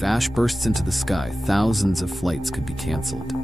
If ash bursts into the sky, thousands of flights could be cancelled.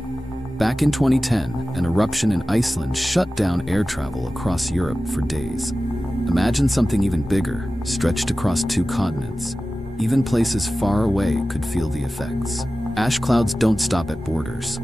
Back in 2010, an eruption in Iceland shut down air travel across Europe for days. Imagine something even bigger, stretched across two continents. Even places far away could feel the effects. Ash clouds don't stop at borders.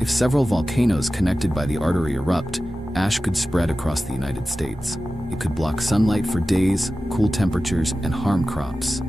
If several volcanoes connected by the artery erupt, ash could spread across the United States. It could block sunlight for days, cool temperatures, and harm crops.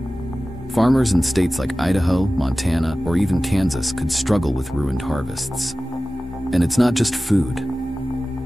Farmers in states like Idaho, Montana, or even Kansas could struggle with ruined harvests. And it's not just food.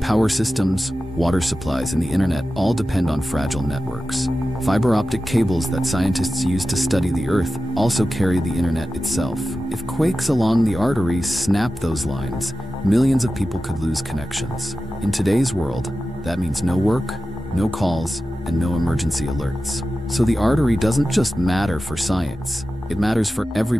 Power systems, water supplies, and the internet all depend on fragile networks. Fiber optic cables that scientists use to study the Earth also carry the internet itself. If quakes along the artery snap those lines, millions of people could lose connections. In today's world, that means no work, no calls, and no emergency alerts. So the artery doesn't just matter for science, it matters for every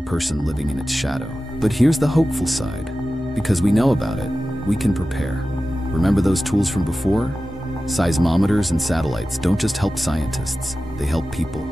person living in its shadow. But here's the hopeful side. Because we know about it, we can prepare. Remember those tools from before? Seismometers and satellites don't just help scientists, they help people.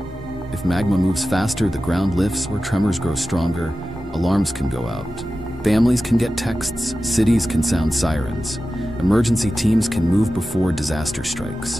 If magma moves faster, the ground lifts, or tremors grow stronger, alarms can go out. Families can get texts, cities can sound sirens, emergency teams can move before disaster strikes.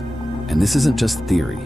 And this isn't just theory.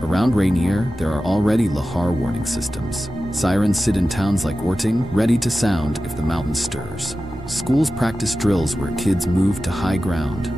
Around Rainier, there are already Lahar warning systems. Sirens sit in towns like Orting, ready to sound if the mountain stirs. Schools practice drills where kids move to high ground.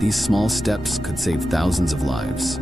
These small steps could save thousands of lives.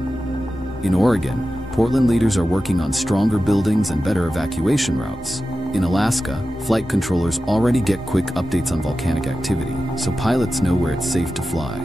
In Oregon, Portland leaders are working on stronger buildings and better evacuation routes. In Alaska, flight controllers already get quick updates on volcanic activity, so pilots know where it's safe to fly.